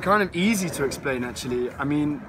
kind of easy to explain actually. I mean,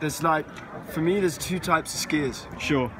there's like, for me, there's two types of skiers. Sure.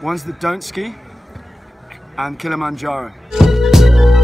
Ones that don't ski, and Kilimanjaro.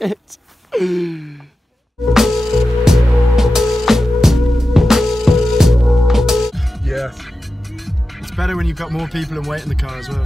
Yeah. It's better when you've got more people and weight in the car as well.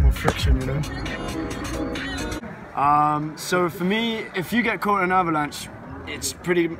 More friction, you know. Um, so for me, if you get caught in an avalanche, it's pretty,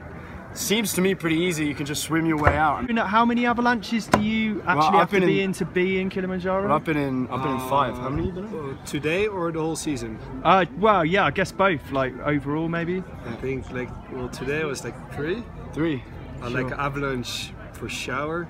seems to me pretty easy. You can just swim your way out. How many avalanches do you actually I've have to been be in- in to be in Kilimanjaro? But I've been in, I've been in five. How many have you been in? Uh, Today or the whole season? Uh, well, yeah, I guess both. Like overall, maybe. I think like well today was like three. Three. I like avalanche for shower.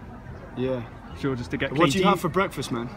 Yeah. Sure, just to get. What do you have for breakfast, man?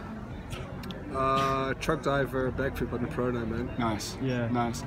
Uh, truck diver, backflip on the pro man. Nice. Yeah. Nice.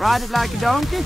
Ride it like a donkey.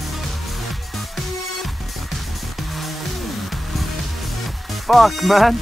Fuck, man.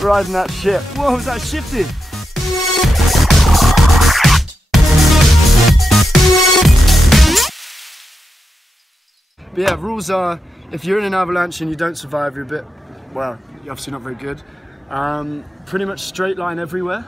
Riding that shit. Whoa, was that shifted? But yeah, rules are if you're in an avalanche and you don't survive, you're a bit, well, you're obviously not very good. Um, pretty much straight line everywhere.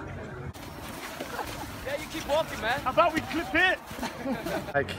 Yeah, you keep walking, man. How about we clip it? Like,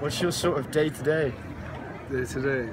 what's your sort of day to day? Day today.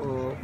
Well,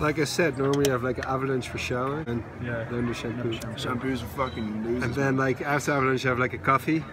like I said, normally I have like an avalanche for shower and Yeah. then the shampoo. Shampoos are fucking losers. And then like after avalanche I have like a coffee,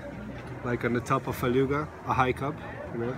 like on the top of Faluga, a high cup, you know,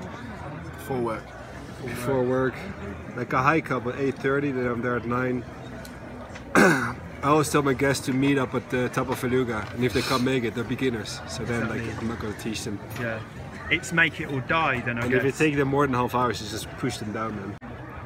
before work. before work. Like a high cup at 8.30, then I'm there at 9. I always tell my guests to meet up at the top of Faluga, and if they can't make it, they're beginners. So then, like, I'm not gonna teach them. Yeah. It's make it or die. Then I And guess. if it takes them more than half hours, you just push them down. Man,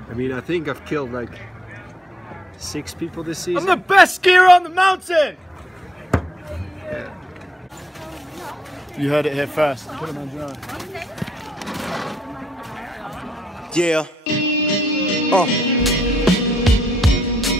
I mean, I think I've killed like six people this season. I'm the best skier on the mountain! You heard it here first. Yeah. Uh.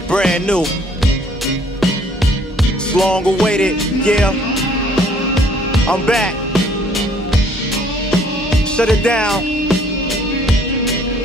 Brand new. It's long awaited. Yeah. I'm back. Shut it down.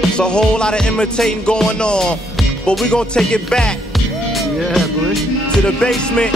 It's a whole lot of imitating going on. But we gonna take it back Yeah, boy. to the basement.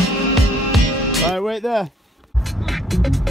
Alright, wait there.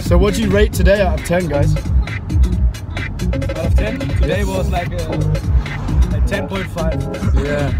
So what do you rate today out of 10, guys? Out of 10, today was like a, a 10.5. Yeah.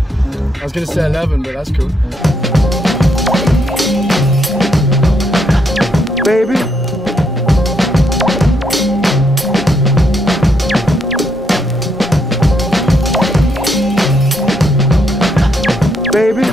I was gonna say 11, but that's cool. Baby. Baby.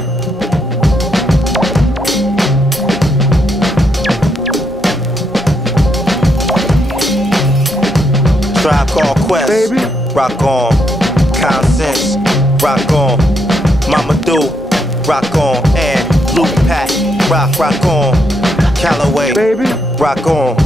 Tribe called Quest. Baby. Rock on. Common sense. Rock on. Mama Do. Rock on. And Blue Pack. Rock, rock on. Callaway. Baby. Rock on.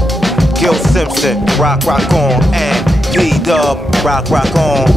Gil Simpson. Rock, rock on. And B Dub. Rock, rock on.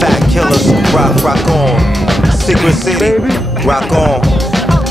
Fat Killers. Rock, rock on. Secret City. Baby. Rock on.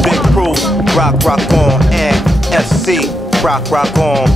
Big Proof. Rock, rock on. And FC. Rock, rock on.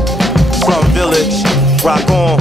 Slum Village. Rock on.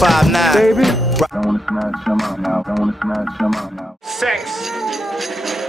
5-9. Baby. Rock. Don't wanna snatch him out now. Don't wanna snatch him out now. Sex.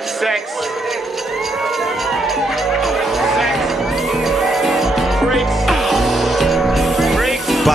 Sex. Sex.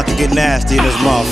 About to get nasty in this mouth.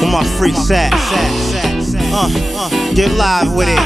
Where my freaks sack. Uh, uh, get live with it.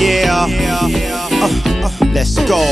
Yeah. Uh, uh, let's go.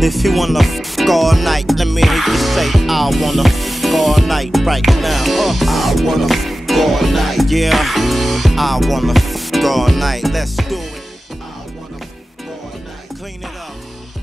If you wanna f all night, let me hear you say, I wanna f all night right now. Uh, I wanna f all night. Yeah. I wanna f all night. Let's do it. I wanna all night. Clean it up.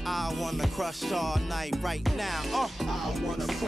I wanna crush all night right now. Uh, I wanna f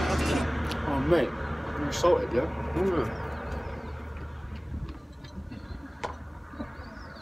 mate, you salted, yeah?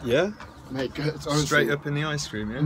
Yeah? Mate, good. Honestly. Straight up in the ice cream, yeah?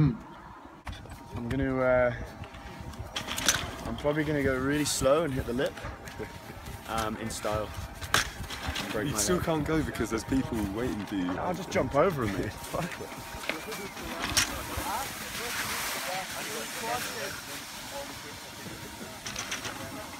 I'm gonna. Uh, I'm probably gonna go really slow and hit the lip, um, in style. You still leg. can't go because there's people waiting for you. I'll just jump over him, mate. Fuck it.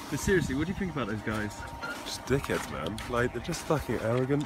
But seriously, what do you think about those guys? Just dickheads, man. Like, they're just fucking arrogant.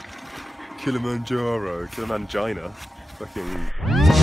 Kilimanjaro, Kilimangina. Fucking.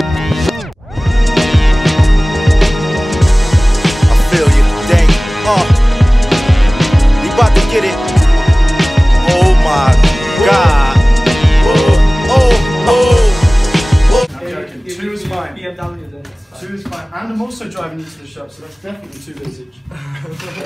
And driving you to the shop, so that's definitely two visage.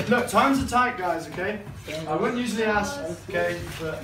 Look, times are tight, guys, okay? I wouldn't usually ask, okay? But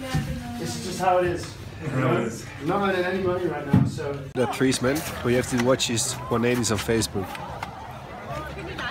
this is just how it is. You know? I'm not earning any money right now, so. That trees, man. But you have to watch his 180s on Facebook.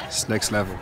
It's next level.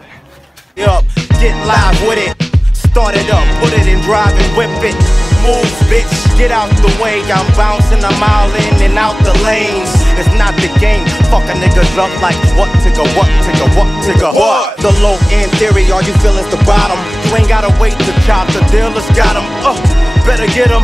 Yup, get live with it. Start it up, put it in drive and whip it. Move, bitch, get out the way. I'm bouncing a mile in and out the lanes. It's not the game. Fuck a niggas up like what to go, what to go, what to go. What? The low end theory, all you feel is the bottom. You ain't gotta wait to chop, the dealers got 'em. Uh, better get 'em.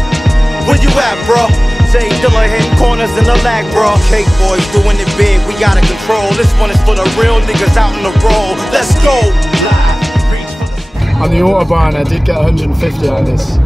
Where you at, bro? J Dilla hitting corners in the lag, bro. Cake boys doing it big, we gotta control. This one is for the real niggas out in the road. Let's go. Live. Reach for the On the Autobahn, I did get 150 on this.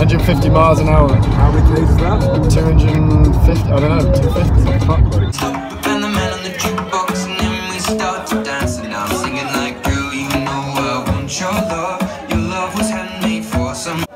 150 miles an hour. How many days is that? 250, I don't know, 250. Fuck. And the man on the jukebox, and then we start to dance. And I'm singing like, you know I want your love. Your love was handmade for some.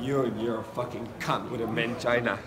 You're you're a fucking cunt with a mangina.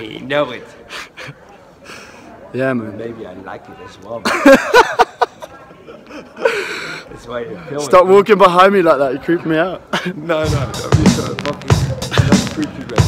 You know it. Yeah, man. Maybe I like it as well. That's why you're filming. Stop walking behind me like that, you creep me out. No, no, don't be so fucking. That's creepy, man.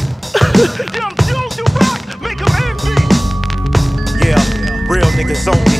Yeah, real niggas only.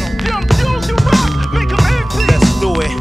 Let's do it.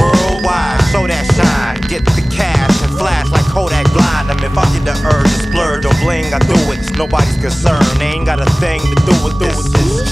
Worldwide, show that shine. Get the cash and flash like Kodak blind. I mean, if I get the urge to splurge on bling, I do it. Nobody's concern. They ain't got a thing to do with this.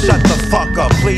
Shut the fuck up, please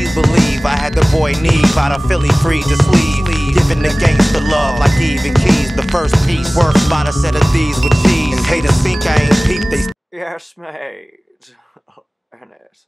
believe. I had the boy Neve out of Philly free to sleeve. Giving the gangster love like even keys. The first piece worth about a set of these with cheese. And haters think I ain't peep, they Yes, mate. Ernest.